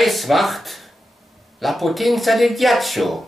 Eismacht la potenza del ghiaccio.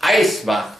Eismacht.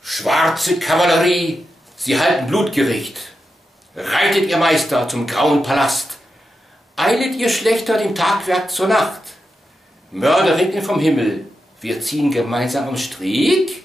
Schwarze Kavallerie, sie halten Blutgericht. Reitet ihr Meister zum grauen Palast. Eilet ihr Schlechter dem Tagwerk zur Nacht. Mörder regnen vom Himmel. Wir ziehen gemeinsam am Strick.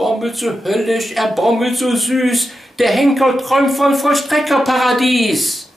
Bombelt so höllisch, er bombelt so süß. Der Henker träumt von Vollstreckerparadies.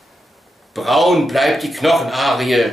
Braun bleibt die Knochenarie.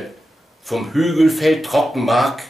Vom Hügel fällt Trockenmark.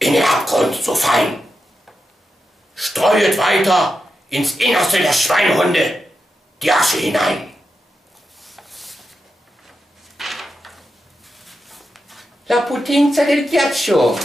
In den Abgrund so fein. Streuet weiter ins Innerste der Schweinhunde die Asche hinein. La potenza del ghiaccio.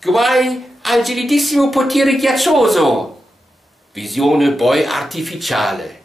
Guai al gelidissimo potere ghiaccioso. Visione poi artificiale.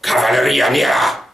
Cavalleria nera.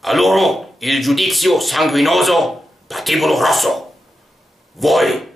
A loro il giudizio sanguinoso patibolo rosso. Voi,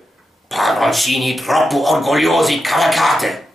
padroncini troppo orgogliosi, cavalcate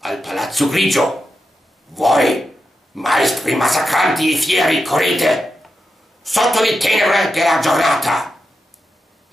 al palazzo grigio. Voi, maestri massacranti e fieri, correte sotto le tenebre della giornata.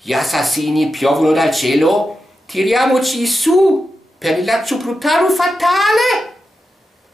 Gli assassini piovono dal cielo, tiriamoci su per il laccio brutale fatale.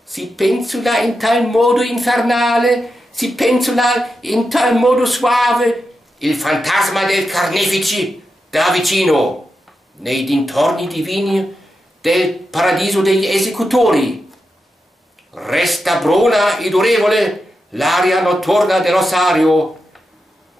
Si pensula in tal modo infernale, si pensula in tal modo suave, il fantasma del carnefici da vicino, nei dintorni divini del paradiso degli esecutori. Resta bruna e durevole l'aria notturna del rosario.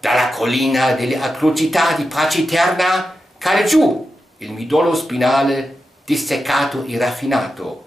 Dalla collina delle atrocità di pace eterna cade giù il midollo spinale disseccato e raffinato.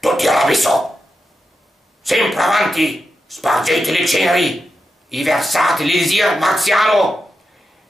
Tutti all'abisso! Sempre avanti, spargete le ceneri, e versate l'elisir marziano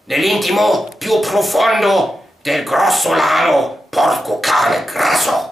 nell'intimo più profondo del grossolano porco cane grasso.